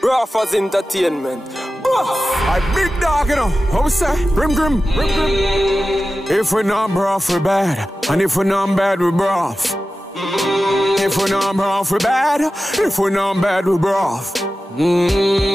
Brafazz Entertainment. I big dog, you know. How we say? Grim, grim, grim, grim. If we're not broth, we bad. And if we're not bad, we're broth. If we're not broth, we're bad. If we're not bad, we broth. Mm.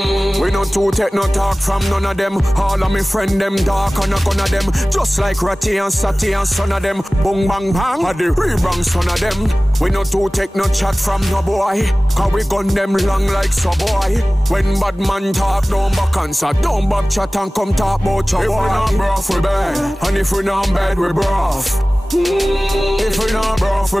We no two take no talk from none of them. All of me friend them dark and a gun of them. Just like Ratty and Satty and son of them. Boom bang bang, a the rebound son of them. We no two take no chat from no boy. Cause we gun them long like so boy. When bad man talk, don't back answer. Don't back chat and come talk about your if boy. If we not broth, we bad. And if we not bad, we broth. Hmm. If we not broth, we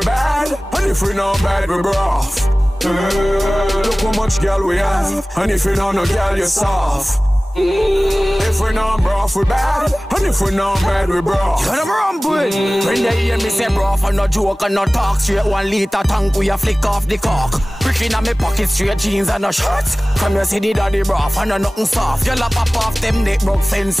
bad. And if we not bad, we broth. How much girl we have, and if you know no girl, you're soft. If we not broth, we bad. And if we not bad, we broth. You know I'm. Mm. When they hear me say broth, and no joke and no talk straight. One liter tank, we a flick off the cock. Brick in my pocket, straight jeans and no shirts. Come here, see the daddy broth, and no nothing soft. Y'all pop off them neck broke fence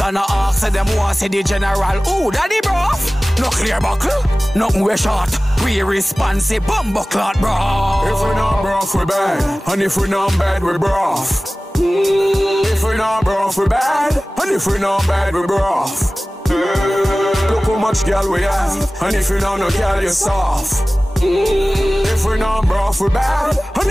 and no arc. Say them want see the general. Ooh, daddy broth. No clear buckle, nothing we short. We responsive, bumbo clot broth. If we not broth, we bad. And if we not bad, we broth. Mm. If we not broth, we bad. And if we not bad, we broth. Look how much girl we have. And if you not no girl, you're soft. If we're not broth, we're bad. And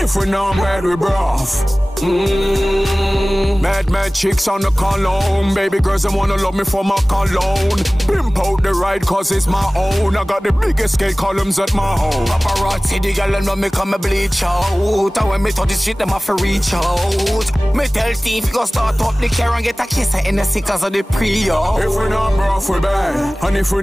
if we're not bad, we're broth. Mm. Mad, mad chicks on the cologne. Baby girls, they wanna love me for my cologne. Pimp out the ride, cause it's my own. I got the biggest skate columns at my home. Paparazzi, the girl, know me come bleach out. And when me touch the shit, them have to reach out. Me tell Steve, go start up the car and get a kiss in the cause of the pre-o. If we're not broth, we're bad. And if we're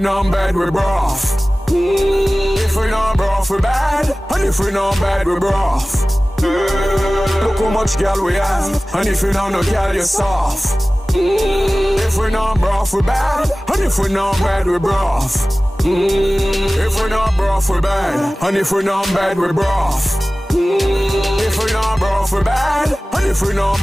not bad, we're broth. If we not broth, we bad. And if we not bad, we broth. Look how much girl we have, and if you know no girl, you're soft. If we not broth, we bad, and if we not bad, we broth. If we not broth, we bad, and if we not bad, we broth. If we not broth, we bad, and if we not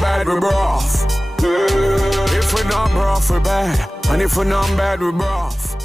bad, we broth. If we not broth, we bad, and if we not bad, we broth.